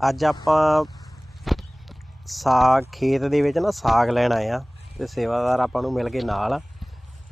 ਅੱਜ ਆਪਾਂ ਸਾਗ ਖੇਤ ਦੇ ਵਿੱਚ ਨਾ ਸਾਗ ਲੈਣ ਆਏ ਆ ਤੇ ਸੇਵਾਦਾਰ ਆਪਾਂ ਨੂੰ ਮਿਲ ਗਏ ਨਾਲ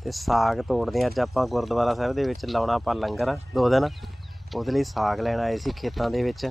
ਤੇ ਸਾਗ ਤੋੜਦੇ ਹਾਂ। ਅੱਜ ਆਪਾਂ ਗੁਰਦੁਆਰਾ ਸਾਹਿਬ ਦੇ ਵਿੱਚ ਲਾਉਣਾ ਆਪਾਂ ਲੰਗਰ ਦੋ ਦਿਨ। ਉਹਦੇ ਲਈ ਸਾਗ ਲੈਣ ਆਏ ਸੀ ਖੇਤਾਂ ਦੇ ਵਿੱਚ।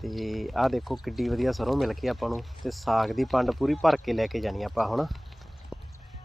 ਤੇ ਆਹ ਦੇਖੋ ਕਿੱਡੀ ਵਧੀਆ ਸਰੋਂ ਮਿਲ ਗਈ ਆਪਾਂ ਨੂੰ ਤੇ ਸਾਗ ਦੀ ਪੰਡ ਪੂਰੀ ਭਰ ਕੇ ਲੈ ਕੇ ਜਾਣੀ ਆਪਾਂ ਹੁਣ।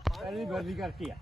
ਪਹਿਲੀ ਕਰਕੇ ਆ।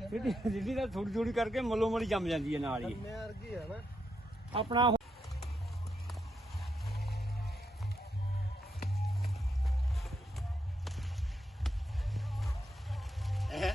ਜਿਹੜੀ ਜਿਹੜੀ ਦਾ ਥੋੜੀ ਥੋੜੀ ਕਰਕੇ ਮੱਲੋ ਮਲੀ ਜੰਮ ਜਾਂਦੀ ਹੈ ਨਾਲ ਹੀ। ਆਪਣਾ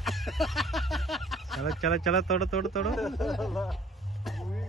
ਚਲੋ ਚਲੋ ਚਲੋ, ਤੋੜ ਤੋੜ ਤੋੜ।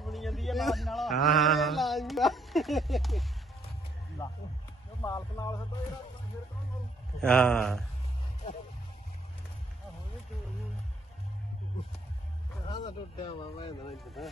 ਬਣੀ ਜਾਂਦੀ ਹੈ ਨਾਲ ਨਾਲ ਹਾਂ ਹਾਂ। ਹਾਂ। ਮਾਲਕ ਨਾਲ ਸਦਾ ਜਿਹੜਾ ਫਿਰ ਕੌਣ ਹਾਂ ਆਹ ਟੁੱਟਿਆ ਵਾ ਮੈਂ ਇੱਥੇ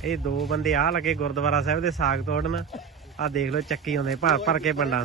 ਇਹ ਦੋ ਬੰਦੇ ਆ ਲੱਗੇ ਗੁਰਦੁਆਰਾ ਸਾਹਿਬ ਦੇ ਸਾਗ ਤੋੜਨ। ਆ ਦੇਖ ਲਓ ਚੱਕੀ ਆਉਂਦੇ ਭਰ ਭਰ ਕੇ ਦੇ ਦਾ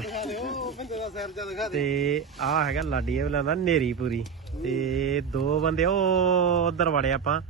ਦੇ ਤੇ ਆ ਹੈਗਾ ਲਾਡੀ ਇਹ ਬਲਾਂਦਾ ਨੇਰੀ ਪੂਰੀ। ਤੇ ਦੋ ਬੰਦੇ ਉਹ ਉਧਰ ਵੜੇ ਆਪਾਂ।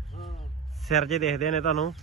ਸਿਰ 'ਚ ਦੇਖਦੇ ਨੇ ਤੁਹਾਨੂੰ।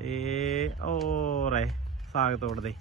ਇਹ ਉਹ ਰਹੇ ਸਾਗ ਤੋੜਦੇ।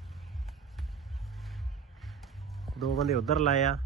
ਦੋ ਬੰਦੇ ਉਧਰ ਲਾਏ ਆ।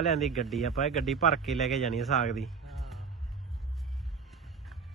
ਲਿਆਂਦੀ ਗੱਡੀ ਆਪਾਂ ਇਹ ਗੱਡੀ ਭਰ ਕੇ ਲੈ ਕੇ ਜਾਣੀ ਸਾਗ ਦੀ।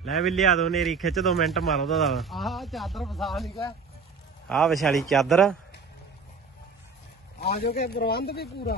ਲੈ ਵੀ ਲਿਆ ਦੋ ਨੇਰੀ ਖਿੱਚ ਦੋ ਮਿੰਟ ਮਾਰੋ ਦਾ ਆਹ ਚਾਦਰ ਵਿਸ਼ਾਲੀ ਚਾਦਰ। ਆ ਜੋ ਕਿ ਪ੍ਰਬੰਧ ਵੀ ਪੂਰਾ।